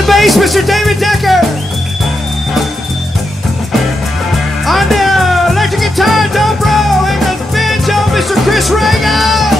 the bass, Mr. David Decker. On the electric guitar, dobro, and the banjo, Mr. Chris Ragle.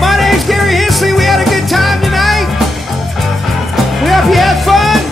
My name's Gary Hensley. We had a good time tonight. We hope you had fun.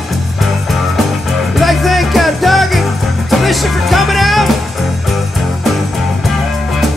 We'd like to thank uh, Doug and Felicia for coming out.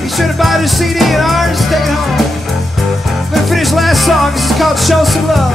Be sure to buy the CD and ours. Take it home. Finish last song. This is called Show Some Love.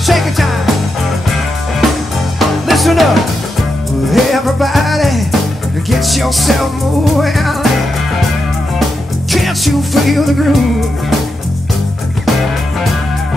Shake it time. Listen up. Everybody, get yourself moving. Can't you feel the groove?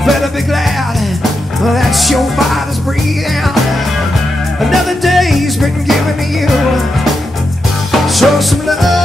Better be glad that your body's breathing. Another day's been given to you. Show some love.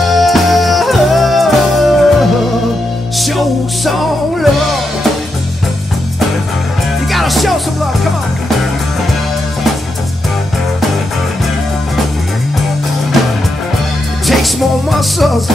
Takes more muscles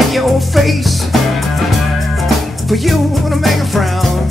in your face for you to make a frown.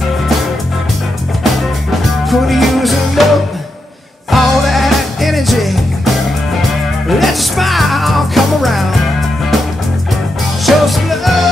Could use up all that energy. Let your smile come around. Show some love.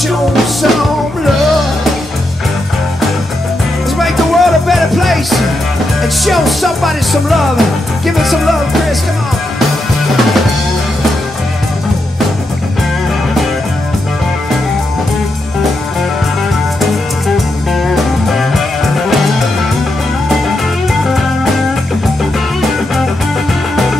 Show some love. Let's make the world a better place and show somebody some love. Give it some love,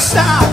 stop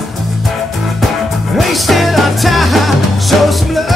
wasting our time. Show some love,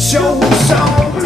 show some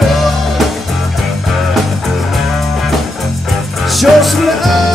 love,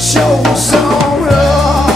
show some love,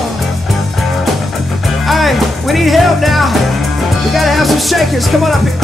we need help now. We gotta have some shakers. Come on up here.